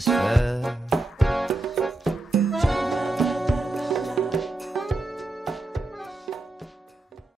was fair.